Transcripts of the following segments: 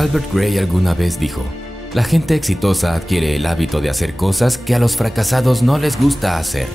Albert Gray alguna vez dijo, la gente exitosa adquiere el hábito de hacer cosas que a los fracasados no les gusta hacer.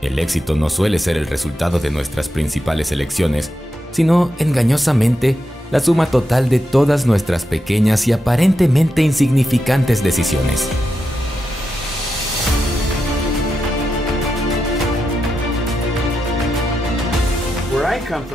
El éxito no suele ser el resultado de nuestras principales elecciones, sino engañosamente la suma total de todas nuestras pequeñas y aparentemente insignificantes decisiones.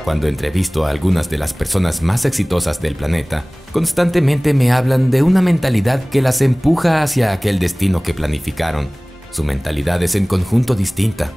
Cuando entrevisto a algunas de las personas más exitosas del planeta, constantemente me hablan de una mentalidad que las empuja hacia aquel destino que planificaron. Su mentalidad es en conjunto distinta.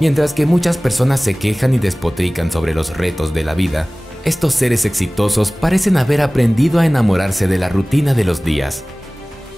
Mientras que muchas personas se quejan y despotrican sobre los retos de la vida, estos seres exitosos parecen haber aprendido a enamorarse de la rutina de los días.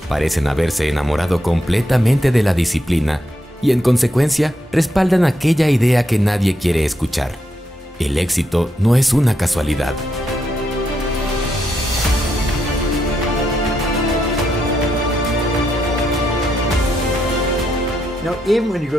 Parecen haberse enamorado completamente de la disciplina y en consecuencia respaldan aquella idea que nadie quiere escuchar. El éxito no es una casualidad.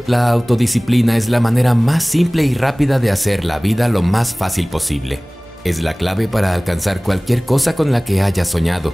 La autodisciplina es la manera más simple y rápida de hacer la vida lo más fácil posible. Es la clave para alcanzar cualquier cosa con la que hayas soñado.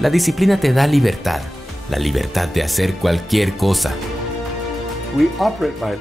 La disciplina te da libertad, la libertad de hacer cualquier cosa.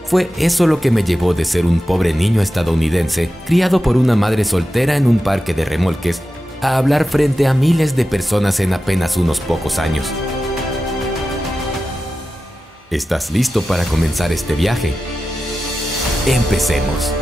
Fue eso lo que me llevó de ser un pobre niño estadounidense, criado por una madre soltera en un parque de remolques, a hablar frente a miles de personas en apenas unos pocos años. ¿Estás listo para comenzar este viaje? Empecemos.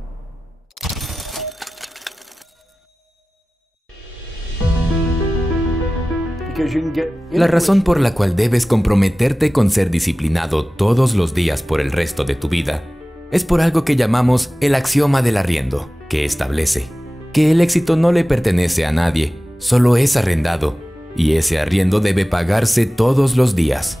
La razón por la cual debes comprometerte con ser disciplinado todos los días por el resto de tu vida es por algo que llamamos el axioma del arriendo, que establece que el éxito no le pertenece a nadie, solo es arrendado, y ese arriendo debe pagarse todos los días.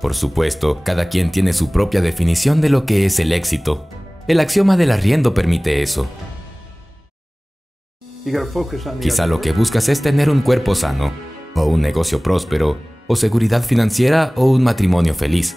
Por supuesto, cada quien tiene su propia definición de lo que es el éxito. El axioma del arriendo permite eso. Quizá lo que buscas es tener un cuerpo sano, o un negocio próspero, o seguridad financiera, o un matrimonio feliz.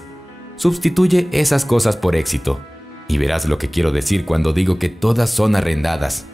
Sustituye esas cosas por éxito, y verás lo que quiero decir cuando digo que todas son arrendadas.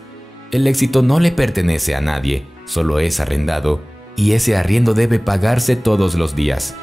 El éxito no le pertenece a nadie, solo es arrendado, y ese arriendo debe pagarse todos los días.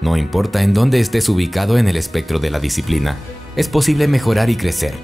No importa en dónde estés ubicado en el espectro de la disciplina, es posible mejorar y crecer.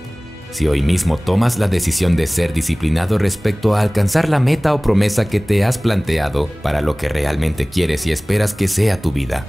Si hoy mismo tomas la decisión de ser disciplinado respecto a alcanzar la meta o promesa que te has planteado para lo que realmente quieres y esperas que sea tu vida.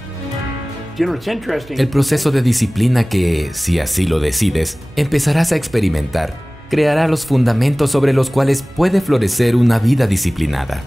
El proceso de disciplina que, si así lo decides, empezarás a experimentar, creará los fundamentos sobre los cuales puede florecer una vida disciplinada.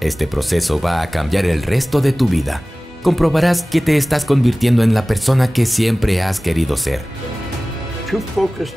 Este proceso va a cambiar el resto de tu vida. Comprobarás que te estás convirtiendo en la persona que siempre has querido ser.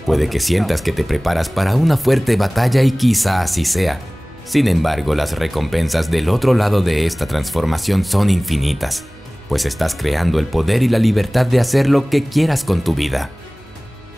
Puede que sientas que te preparas para una fuerte batalla y quizá así sea. Sin embargo, las recompensas del otro lado de esta transformación son infinitas, pues estás creando el poder y la libertad de hacer lo que quieras con tu vida.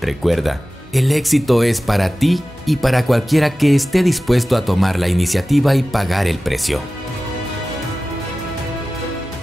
Recuerda, el éxito es para ti y para cualquiera que esté dispuesto a tomar la iniciativa y pagar el precio.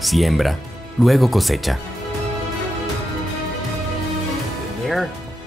Siembra, luego cosecha.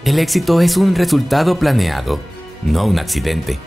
El éxito es un resultado planeado, no un accidente.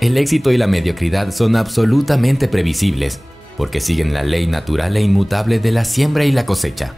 El éxito y la mediocridad son absolutamente previsibles, porque siguen la ley natural e inmutable de la siembra y la cosecha.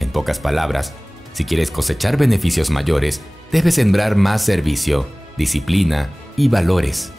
En pocas palabras, si quieres cosechar beneficios mayores, debes sembrar más servicio, disciplina y valores.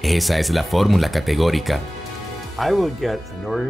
Esa es la fórmula categórica.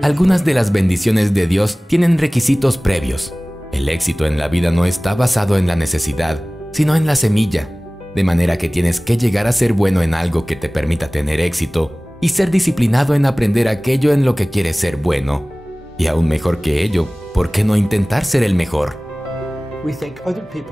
Algunas de las bendiciones de Dios tienen requisitos previos. El éxito en la vida no está basado en la necesidad, sino en la semilla, de manera que tienes que llegar a ser bueno en algo que te permita tener éxito y ser disciplinado en aprender aquello en lo que quieres ser bueno. Y aún mejor que ello, ¿por qué no intentar ser el mejor?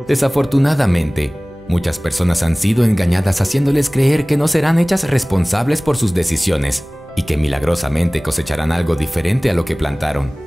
Desafortunadamente, muchas personas han sido engañadas haciéndoles creer que no serán hechas responsables por sus decisiones y que milagrosamente cosecharán algo diferente a lo que plantaron.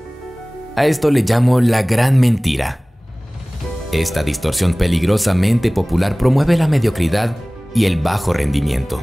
A esto le llamo la gran mentira. Esta distorsión peligrosamente popular promueve la mediocridad y el bajo rendimiento.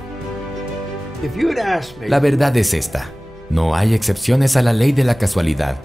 La verdad es esta. No hay excepciones a la ley de la casualidad.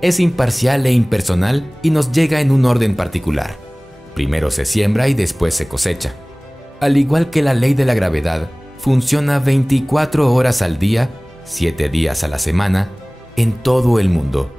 Es imparcial e impersonal y nos llega en un orden particular. Primero se siembra y después se cosecha. Al igual que la ley de la gravedad, funciona 24 horas al día, 7 días a la semana, en todo el mundo,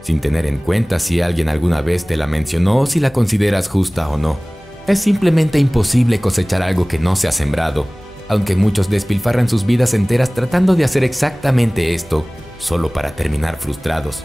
sin tener en cuenta si alguien alguna vez te la mencionó o si la consideras justa o no. Es simplemente imposible cosechar algo que no se ha sembrado, aunque muchos despilfarran sus vidas enteras tratando de hacer exactamente esto, solo para terminar frustrados.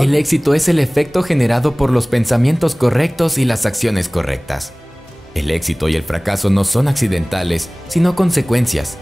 El éxito es el efecto generado por los pensamientos correctos y las acciones correctas. El éxito y el fracaso no son accidentales, sino consecuencias.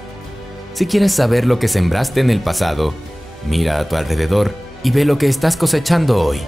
Si quieres saber lo que sembraste en el pasado, mira a tu alrededor y ve lo que estás cosechando hoy.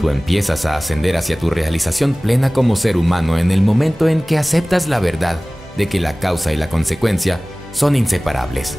Tú empiezas a ascender hacia tu realización plena como ser humano en el momento en que aceptas la verdad de que la causa y la consecuencia son inseparables.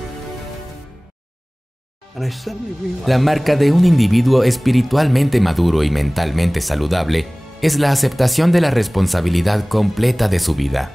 La marca de un individuo espiritualmente maduro y mentalmente saludable es la aceptación de la responsabilidad completa de su vida.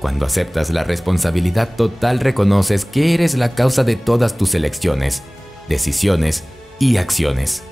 Cuando aceptas la responsabilidad total reconoces que eres la causa de todas tus elecciones, decisiones y acciones.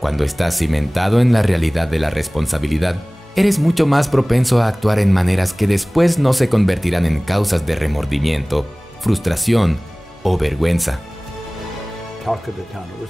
Cuando estás cimentado en la realidad de la responsabilidad, eres mucho más propenso a actuar en maneras que después no se convertirán en causas de remordimiento, frustración o vergüenza.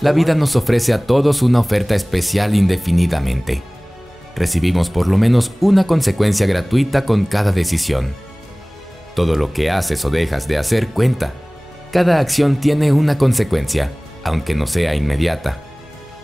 La vida nos ofrece a todos una oferta especial indefinidamente. Recibimos por lo menos una consecuencia gratuita con cada decisión. Todo lo que haces o dejas de hacer cuenta. Cada acción tiene una consecuencia, aunque no sea inmediata.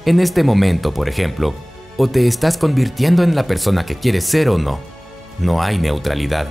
En este momento, por ejemplo, o te estás convirtiendo en la persona que quieres ser o no. No hay neutralidad.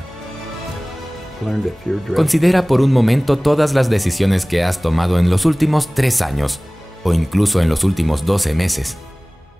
Considera por un momento todas las decisiones que has tomado en los últimos tres años, o incluso en los últimos 12 meses.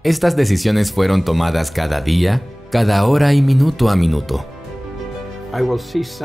Estas decisiones fueron tomadas cada día, cada hora y minuto a minuto.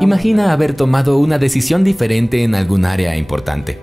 Imagina haber tomado una decisión diferente en algún área importante.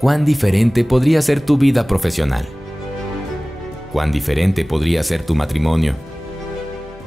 ¿Cuán diferente podría ser tu vida profesional? ¿Cuán diferente podría ser tu matrimonio?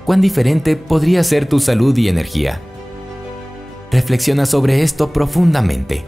¿Cuán diferente podría ser tu salud y energía? Reflexiona sobre esto profundamente.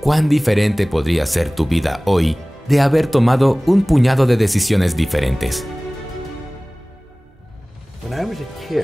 ¿Cuán diferente podría ser tu vida hoy de haber tomado un puñado de decisiones diferentes?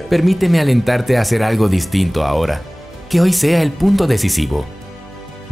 Permíteme alentarte a hacer algo distinto ahora, que hoy sea el punto decisivo.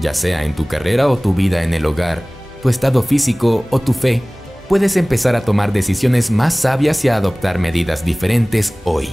Ya sea en tu carrera o tu vida en el hogar, tu estado físico o tu fe, puedes empezar a tomar decisiones más sabias y a adoptar medidas diferentes hoy.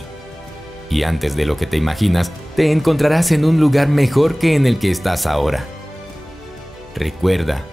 Y antes de lo que te imaginas, te encontrarás en un lugar mejor que en el que estás ahora. Recuerda,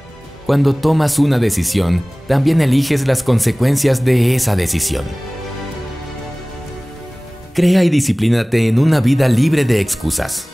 cuando tomas una decisión, también eliges las consecuencias de esa decisión. Crea y disciplínate en una vida libre de excusas.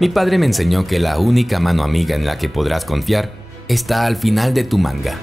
Mi padre me enseñó que la única mano amiga en la que podrás confiar está al final de tu manga.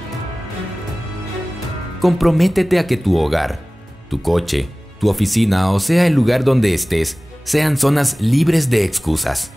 Comprométete a que tu hogar, tu coche, tu oficina o sea el lugar donde estés sean zonas libres de excusas.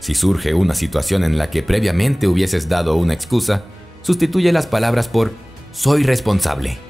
Si surge una situación en la que previamente hubieses dado una excusa, sustituye las palabras por soy responsable.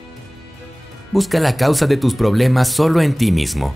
Busca la causa de tus problemas solo en ti mismo.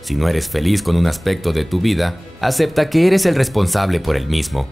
Si no eres feliz con un aspecto de tu vida, acepta que eres el responsable por el mismo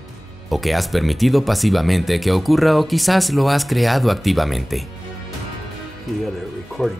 o que has permitido pasivamente que ocurra o quizás lo has creado activamente.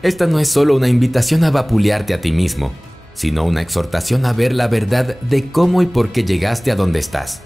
Esta no es solo una invitación a vapulearte a ti mismo, sino una exhortación a ver la verdad de cómo y por qué llegaste a donde estás.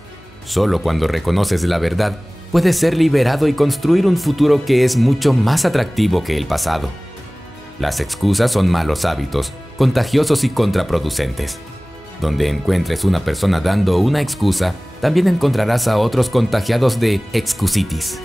Solo cuando reconoces la verdad, puedes ser liberado y construir un futuro que es mucho más atractivo que el pasado. Las excusas son malos hábitos, contagiosos y contraproducentes. Donde encuentres una persona dando una excusa, también encontrarás a otros contagiados de excusitis.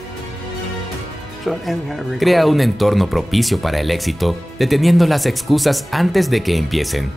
Crea un entorno propicio para el éxito, deteniendo las excusas antes de que empiecen.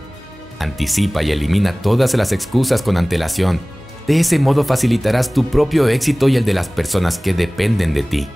Anticipa y elimina todas las excusas con antelación. De ese modo facilitarás tu propio éxito y el de las personas que dependen de ti.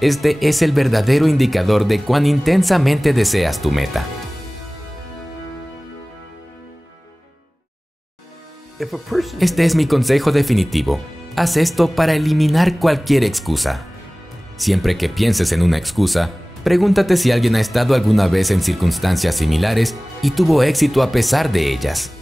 Este es el verdadero indicador de cuán intensamente deseas tu meta. Este es mi consejo definitivo. Haz esto para eliminar cualquier excusa. Siempre que pienses en una excusa, pregúntate si alguien ha estado alguna vez en circunstancias similares y tuvo éxito a pesar de ellas.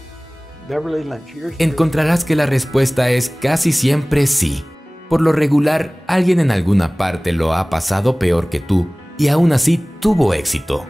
encontrarás que la respuesta es casi siempre sí. Por lo regular, alguien en alguna parte lo ha pasado peor que tú y aún así tuvo éxito.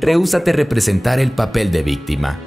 Rehúsate representar el papel de víctima.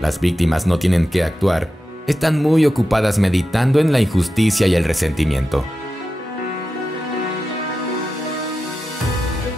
Las víctimas no tienen que actuar, están muy ocupadas meditando en la injusticia y el resentimiento.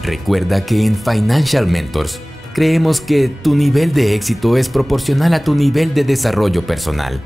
Recuerda que en Financial Mentors creemos que tu nivel de éxito es proporcional a tu nivel de desarrollo personal.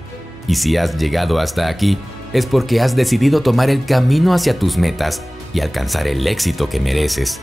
Y si has llegado hasta aquí, es porque has decidido tomar el camino hacia tus metas y alcanzar el éxito que mereces.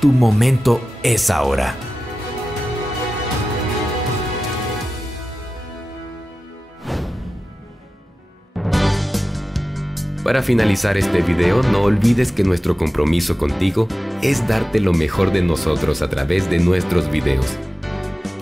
Tu momento es ahora. Para finalizar este video, no olvides que nuestro compromiso contigo es darte lo mejor de nosotros a través de nuestros videos.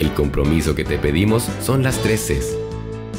El compromiso que te pedimos son las tres Cs.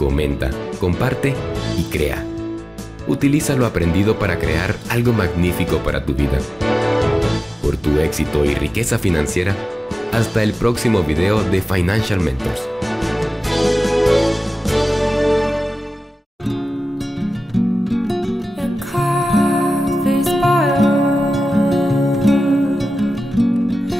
Comenta, comparte y crea. Utiliza lo aprendido para crear algo magnífico para tu vida. Por tu éxito y riqueza financiera, hasta el próximo video de Financial Mentors.